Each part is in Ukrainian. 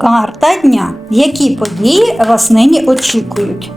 Карта дня. Які події вас нині очікують?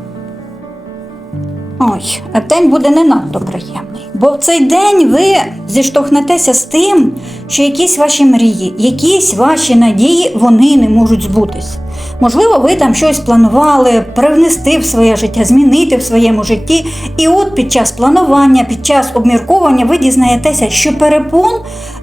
Ой, день буде не надто приємний. Бо в цей день ви зіштовхнетеся з тим, що якісь ваші мрії, якісь ваші надії, вони не можуть збутись. Можливо, ви там щось планували привнести в своє життя, змінити в своєму житті. І от під час планування, під час обмірковування ви дізнаєтеся, що перепон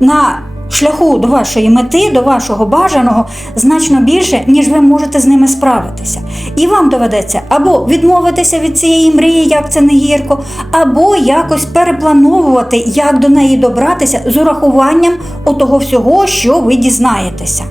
на шляху до вашої мети, до вашого бажаного значно більше, ніж ви можете з ними справитися. І вам доведеться або відмовитися від цієї мрії, як це не гірко, або якось переплановувати, як до неї добратися з урахуванням отого всього, що ви дізнаєтеся.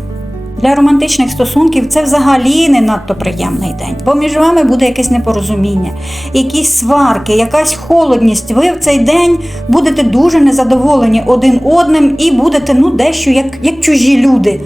Для романтичних стосунків це взагалі не надто приємний день, бо між вами буде якесь непорозуміння, якісь сварки, якась холодність. Ви в цей день будете дуже незадоволені один одним і будете ну дещо як, як чужі люди.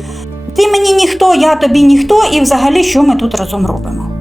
Ти мені ніхто, я тобі ніхто, і взагалі що ми тут разом робимо.